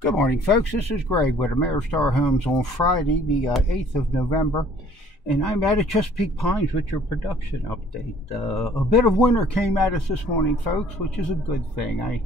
Good morning, folks. This is Greg with Ameri-Star Homes on Friday, the uh, 8th of November. And I'm out at Chesapeake Pines with your production update. Uh, a bit of winter came at us this morning, folks, which is a good thing. I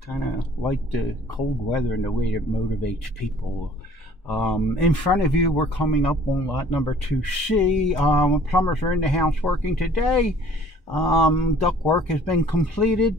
kind of like the cold weather and the way it motivates people. Um, in front of you, we're coming up on lot number 2C. Um, plumbers are in the house working today. Um, duct work has been completed.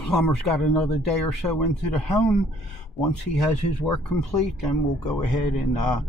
Plumber's got another day or so into the home once he has his work complete, then we'll go ahead and uh,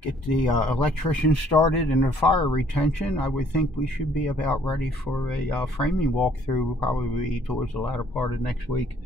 get the uh, electrician started and the fire retention. I would think we should be about ready for a uh, framing walkthrough probably be towards the latter part of next week.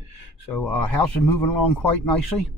So uh, house is moving along quite nicely.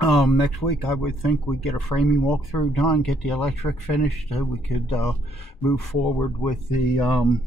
Um, next week, I would think we'd get a framing walkthrough done, get the electric finished, so we could uh, move forward with the, um,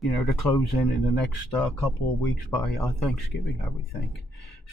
you know, to close in in the next uh, couple of weeks by uh, Thanksgiving, I would think.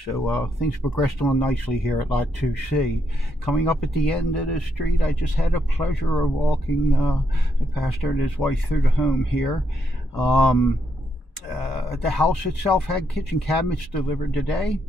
So uh, things progressed on nicely here at Lot 2C. Coming up at the end of the street, I just had a pleasure of walking uh, the pastor and his wife through the home here. Um, uh, the house itself had kitchen cabinets delivered today.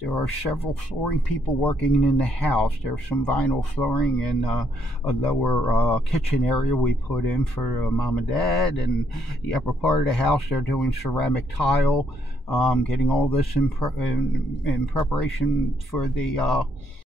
There are several flooring people working in the house. There's some vinyl flooring in uh, a lower uh, kitchen area we put in for uh, mom and dad. And the upper part of the house, they're doing ceramic tile, um, getting all this in, pre in, in, preparation for the uh,